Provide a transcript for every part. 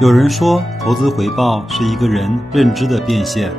有人说，投资回报是一个人认知的变现；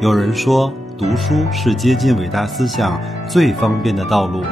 有人说，读书是接近伟大思想最方便的道路。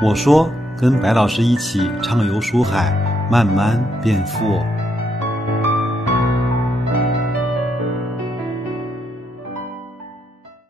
我说，跟白老师一起畅游书海，慢慢变富。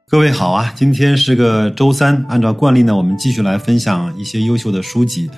各位好啊，今天是个周三，按照惯例呢，我们继续来分享一些优秀的书籍。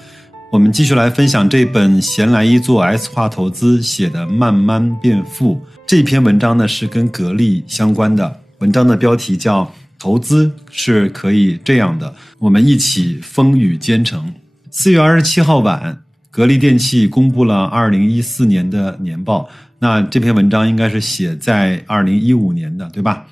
我们继续来分享这本闲来一做 S 化投资写的《慢慢变富》这篇文章呢，是跟格力相关的。文章的标题叫《投资是可以这样的》，我们一起风雨兼程。四月二十七号晚，格力电器公布了二零一四年的年报。那这篇文章应该是写在二零一五年的，对吧？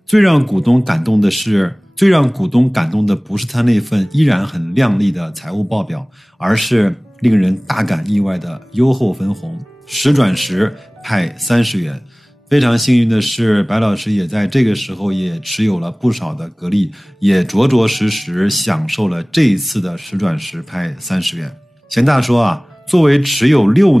最让股东感动的是。最让股东感动的不是他那份依然很靓丽的财务报表，而是令人大感意外的优厚分红，十转十派三十元。非常幸运的是，白老师也在这个时候也持有了不少的格力，也着着实实享受了这一次的十转十派三十元。贤大说啊，作为持有六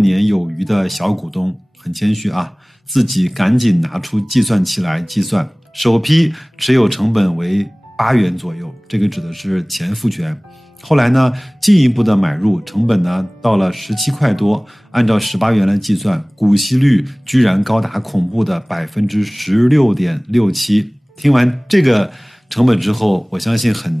年有余的小股东，很谦虚啊，自己赶紧拿出计算器来计算，首批持有成本为。八元左右，这个指的是前复权。后来呢，进一步的买入成本呢，到了十七块多，按照十八元来计算，股息率居然高达恐怖的百分之十六点六七。听完这个成本之后，我相信很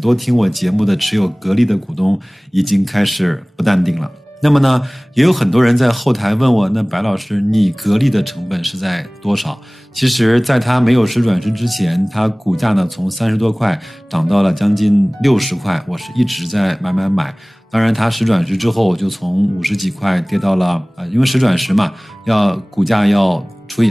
多听我节目的持有格力的股东已经开始不淡定了。那么呢，也有很多人在后台问我，那白老师，你格力的成本是在多少？其实，在它没有十转十之前，它股价呢从三十多块涨到了将近六十块，我是一直在买买买。当然，它十转十之后就从五十几块跌到了啊，因为十转十嘛，要股价要除以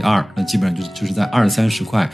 二，那基本上就就是在二三十块。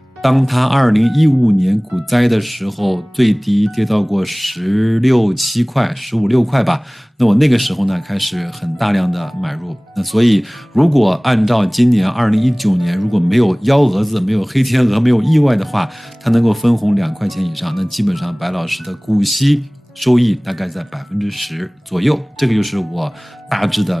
当它二零一五年股灾的时候，最低跌到过十六七块、十五六块吧。那我那个时候呢，开始很大量的买入。那所以，如果按照今年二零一九年，如果没有幺蛾子、没有黑天鹅、没有意外的话，它能够分红两块钱以上，那基本上白老师的股息收益大概在百分之十左右。这个就是我大致的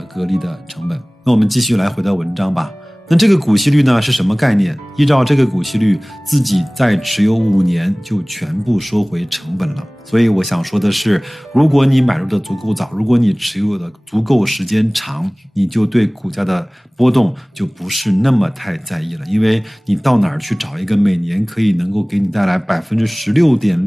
隔离的成本。那我们继续来回到文章吧。那这个股息率呢是什么概念？依照这个股息率，自己再持有五年就全部收回成本了。所以我想说的是，如果你买入的足够早，如果你持有的足够时间长，你就对股价的波动就不是那么太在意了。因为你到哪儿去找一个每年可以能够给你带来百分之十六点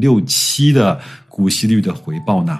六七的股息率的回报呢？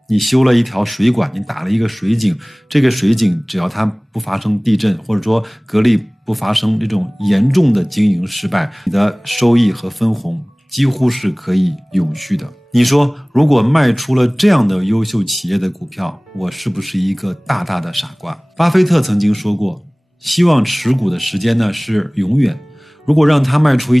你修了一条水管，你打了一个水井，这个水井只要它不发生地震，或者说格力不发生这种严重的经营失败，你的收益和分红几乎是可以永续的。你说，如果卖出了这样的优秀企业的股票，我是不是一个大大的傻瓜？巴菲特曾经说过，希望持股的时间呢是永远。如果让他卖出一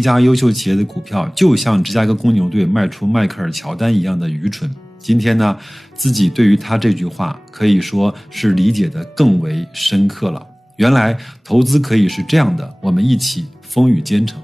家优秀企业的股票，就像芝加哥公牛队卖出迈克尔乔丹一样的愚蠢。今天呢，自己对于他这句话可以说是理解的更为深刻了。原来投资可以是这样的，我们一起风雨兼程。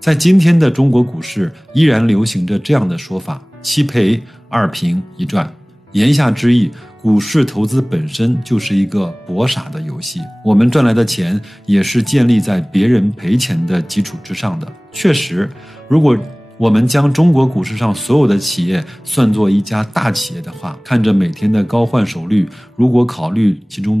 在今天的中国股市，依然流行着这样的说法：七赔二平一赚。言下之意，股市投资本身就是一个博傻的游戏。我们赚来的钱也是建立在别人赔钱的基础之上的。确实，如果。我们将中国股市上所有的企业算作一家大企业的话，看着每天的高换手率，如果考虑其中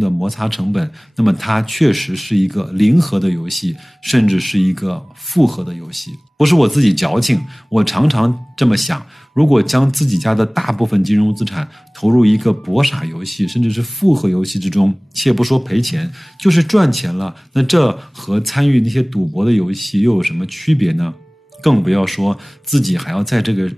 的摩擦成本，那么它确实是一个零和的游戏，甚至是一个复合的游戏。不是我自己矫情，我常常这么想：如果将自己家的大部分金融资产投入一个博傻游戏，甚至是复合游戏之中，且不说赔钱，就是赚钱了，那这和参与那些赌博的游戏又有什么区别呢？更不要说自己还要在这个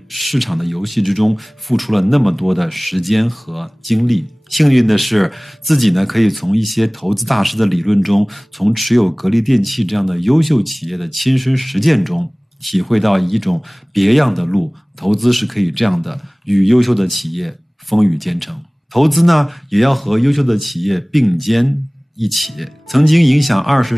市场的游戏之中付出了那么多的时间和精力。幸运的是，自己呢可以从一些投资大师的理论中，从持有格力电器这样的优秀企业的亲身实践中，体会到一种别样的路。投资是可以这样的，与优秀的企业风雨兼程。投资呢，也要和优秀的企业并肩。一起曾经影响二十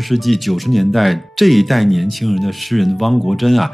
世纪九十年代这一代年轻人的诗人汪国真啊，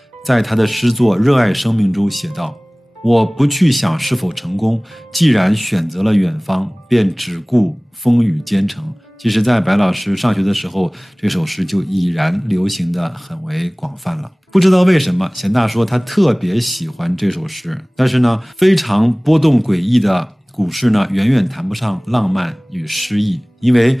在他的诗作《热爱生命》中写道：“我不去想是否成功，既然选择了远方，便只顾风雨兼程。其实，在白老师上学的时候，这首诗就已然流行的很为广泛了。不知道为什么，贤大说他特别喜欢这首诗，但是呢，非常波动诡异的股市呢，远远谈不上浪漫与诗意。因为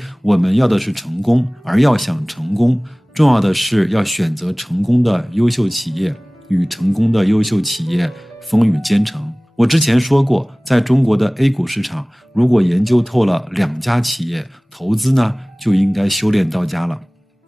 我们要的是成功，而要想成功，重要的是要选择成功的优秀企业，与成功的优秀企业风雨兼程。我之前说过，在中国的 A 股市场，如果研究透了两家企业投资呢，就应该修炼到家了。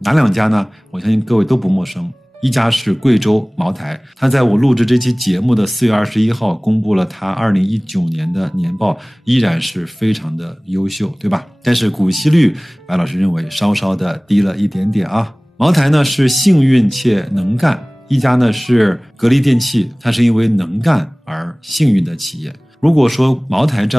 哪两家呢？我相信各位都不陌生。一家是贵州茅台，它在我录制这期节目的四月二十一号公布了它二零一九年的年报，依然是非常的优秀，对吧？但是股息率，白老师认为稍稍的低了一点点啊。茅台呢是幸运且能干。一家呢是格力电器，它是因为能干而幸运的企业。如果说茅台这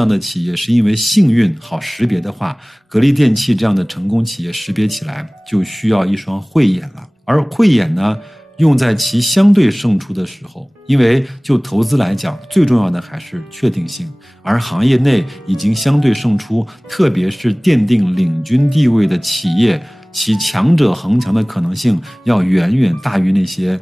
样的企业是因为幸运好识别的话，格力电器这样的成功企业识别起来就需要一双慧眼了。而慧眼呢，用在其相对胜出的时候，因为就投资来讲，最重要的还是确定性。而行业内已经相对胜出，特别是奠定领军地位的企业。其强者恒强的可能性要远远大于那些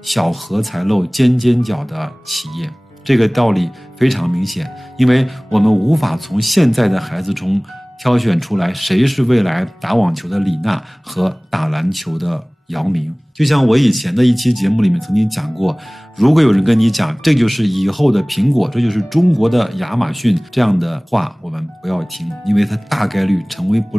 小荷才露尖尖角的企业，这个道理非常明显。因为我们无法从现在的孩子中挑选出来谁是未来打网球的李娜和打篮球的姚明。就像我以前的一期节目里面曾经讲过，如果有人跟你讲这就是以后的苹果，这就是中国的亚马逊这样的话，我们不要听，因为它大概率成为不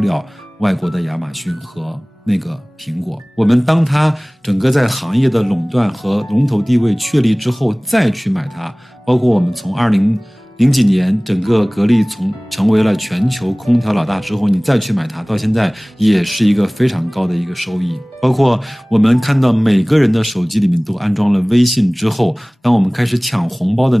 了。外国的亚马逊和那个苹果，我们当它整个在行业的垄断和龙头地位确立之后，再去买它，包括我们从二零。零几年，整个格力从成为了全球空调老大之后，你再去买它，到现在也是一个非常高的一个收益。包括我们看到每个人的手机里面都安装了微信之后，当我们开始抢红包的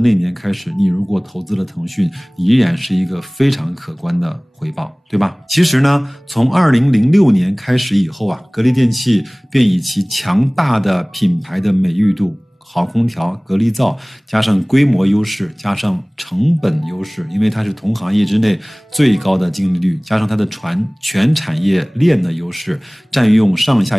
那年开始，你如果投资了腾讯，依然是一个非常可观的回报，对吧？其实呢，从二零零六年开始以后啊，格力电器便以其强大的品牌的美誉度。好空调、格力造，加上规模优势，加上成本优势，因为它是同行业之内最高的净利率，加上它的全全产业链的优势，占用上下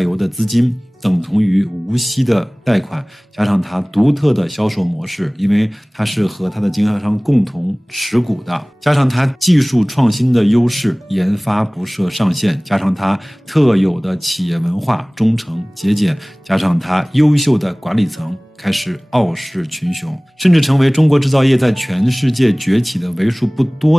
游的资金。等同于无息的贷款，加上它独特的销售模式，因为它是和它的经销商共同持股的，加上它技术创新的优势，研发不设上限，加上它特有的企业文化，忠诚节俭，加上它优秀的管理层。开始傲视群雄，甚至成为中国制造业在全世界崛起的为数不多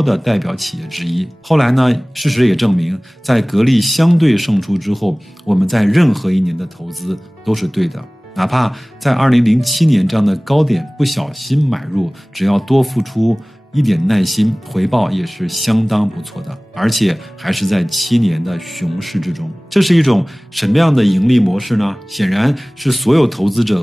的代表企业之一。后来呢，事实也证明，在格力相对胜出之后，我们在任何一年的投资都是对的，哪怕在二零零七年这样的高点不小心买入，只要多付出。一点耐心，回报也是相当不错的，而且还是在七年的熊市之中。这是一种什么样的盈利模式呢？显然是所有投资者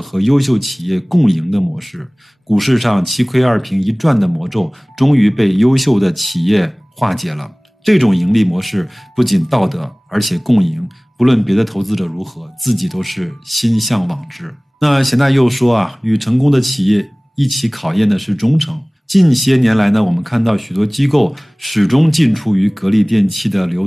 和优秀企业共赢的模式。股市上七亏二平一赚的魔咒，终于被优秀的企业化解了。这种盈利模式不仅道德，而且共赢。不论别的投资者如何，自己都是心向往之。那贤大又说啊，与成功的企业一起考验的是忠诚。近些年来呢，我们看到许多机构始终进出于格力电器的流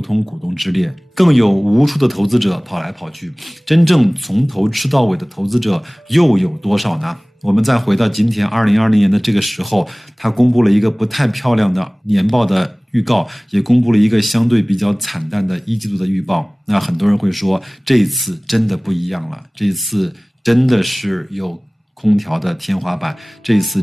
通股东之列，更有无数的投资者跑来跑去。真正从头吃到尾的投资者又有多少呢？我们再回到今天二零二零年的这个时候，他公布了一个不太漂亮的年报的预告，也公布了一个相对比较惨淡的一季度的预报。那很多人会说，这一次真的不一样了，这一次真的是有。空调的天花板，这一次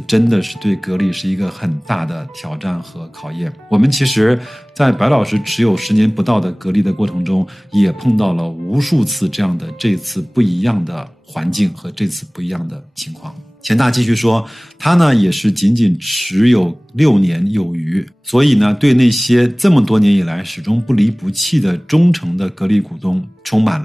真的是对格力是一个很大的挑战和考验。我们其实，在白老师持有十年不到的格力的过程中，也碰到了无数次这样的这次不一样的环境和这次不一样的情况。钱大继续说，他呢也是仅仅持有六年有余，所以呢，对那些这么多年以来始终不离不弃的忠诚的格力股东，充满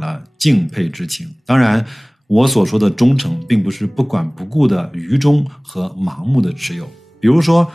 了敬佩之情。当然。我所说的忠诚，并不是不管不顾的愚忠和盲目的持有。比如说，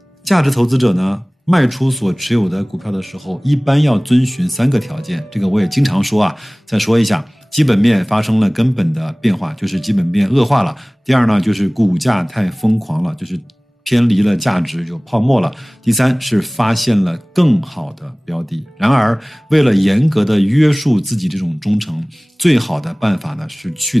价值投资者呢，卖出所持有的股票的时候，一般要遵循三个条件。这个我也经常说啊，再说一下：基本面发生了根本的变化，就是基本面恶化了；第二呢，就是股价太疯狂了，就是偏离了价值，有泡沫了；第三是发现了更好的标的。然而，为了严格的约束自己这种忠诚，最好的办法呢是去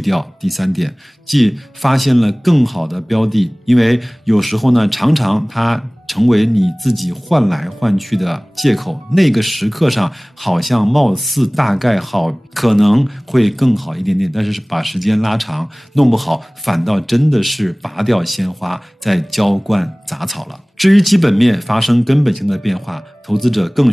掉第三点，即发现了更好的标的，因为有时候呢，常常它。成为你自己换来换去的借口。那个时刻上，好像貌似大概好，可能会更好一点点，但是把时间拉长，弄不好反倒真的是拔掉鲜花，在浇灌杂草了。至于基本面发生根本性的变化，投资者更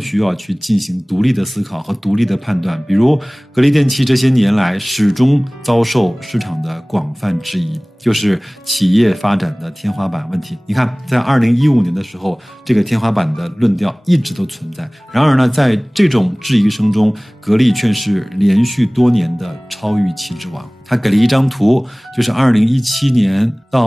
需要去进行独立的思考和独立的判断。比如，格力电器这些年来始终遭受市场的广泛质疑，就是企业发展的天花板问题。你看，在二零一五年的时候，这个天花板的论调一直都存在。然而呢，在这种质疑声中，格力却是连续多年的超预期之王。他给了一张图，就是二零一七年到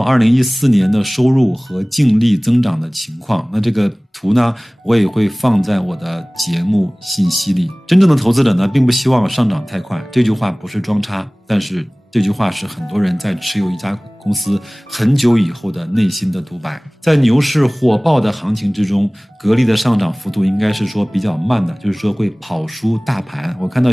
二零一四年的收入和净利增长的情况。那这个图呢，我也会放在我的节目信息里。真正的投资者呢，并不希望上涨太快，这句话不是装叉，但是。这句话是很多人在持有一家公司很久以后的内心的独白。在牛市火爆的行情之中，格力的上涨幅度应该是说比较慢的，就是说会跑输大盘。我看到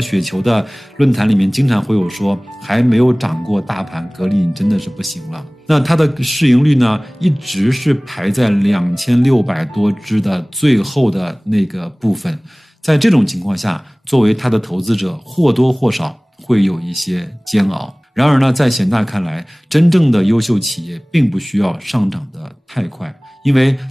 雪球的论坛里面经常会有说，还没有涨过大盘，格力你真的是不行了。那它的市盈率呢，一直是排在两千六百多只的最后的那个部分。在这种情况下，作为它的投资者，或多或少会有一些煎熬。然而呢，在贤大看来，真正的优秀企业并不需要上涨的太快，因为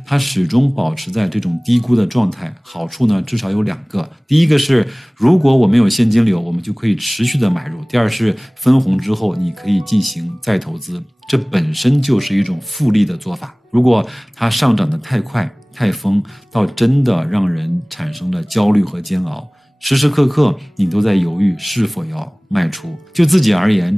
它始终保持在这种低估的状态。好处呢，至少有两个：第一个是，如果我们有现金流，我们就可以持续的买入；第二是分红之后，你可以进行再投资，这本身就是一种复利的做法。如果它上涨的太快、太疯，倒真的让人产生了焦虑和煎熬。时时刻刻，你都在犹豫是否要卖出。就自己而言，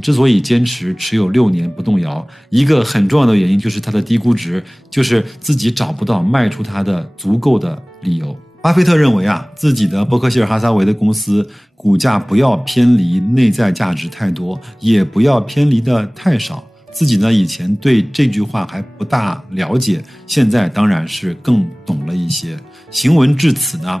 之所以坚持持有六年不动摇，一个很重要的原因就是它的低估值，就是自己找不到卖出它的足够的理由。巴菲特认为啊，自己的伯克希尔哈撒韦的公司股价不要偏离内在价值太多，也不要偏离的太少。自己呢，以前对这句话还不大了解，现在当然是更懂了一些。行文至此呢，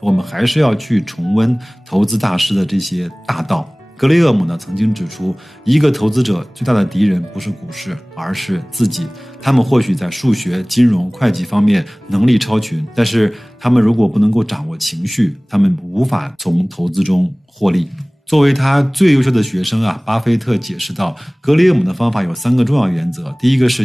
我们还是要去重温投资大师的这些大道。格雷厄姆呢曾经指出，一个投资者最大的敌人不是股市，而是自己。他们或许在数学、金融、会计方面能力超群，但是他们如果不能够掌握情绪，他们无法从投资中获利。作为他最优秀的学生啊，巴菲特解释到，格雷厄姆的方法有三个重要原则。第一个是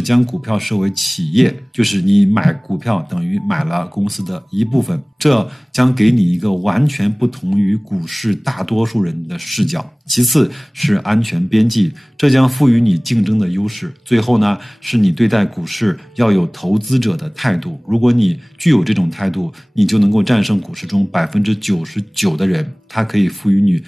将股票视为企业，就是你买股票等于买了公司的一部分，这将给你一个完全不同于股市大多数人的视角。其次是安全边际，这将赋予你竞争的优势。最后呢，是你对待股市要有投资者的态度。如果你具有这种态度，你就能够战胜股市中百分之九十九的人，它可以赋予你。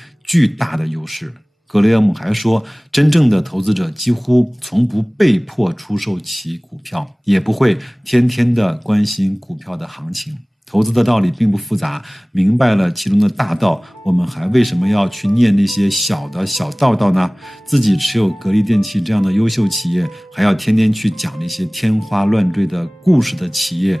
巨大的优势。格雷厄姆还说，真正的投资者几乎从不被迫出售其股票，也不会天天的关心股票的行情。投资的道理并不复杂，明白了其中的大道，我们还为什么要去念那些小的小道道呢？自己持有格力电器这样的优秀企业，还要天天去讲那些天花乱坠的故事的企业，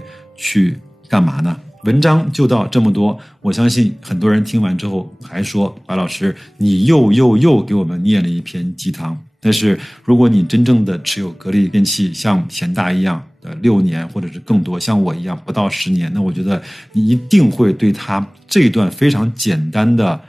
去干嘛呢？文章就到这么多，我相信很多人听完之后还说白老师，你又又又给我们念了一篇鸡汤。但是如果你真正的持有格力电器，像贤大一样的六年或者是更多，像我一样不到十年，那我觉得你一定会对他这段非常简单的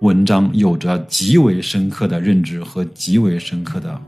文章有着极为深刻的认知和极为深刻的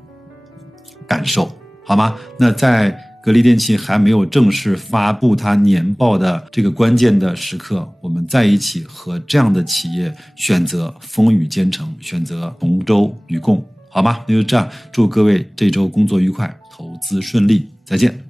感受，好吗？那在。格力电器还没有正式发布它年报的这个关键的时刻，我们在一起和这样的企业选择风雨兼程，选择同舟与共，好吗？那就这样，祝各位这周工作愉快，投资顺利，再见。